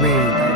Read.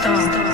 star.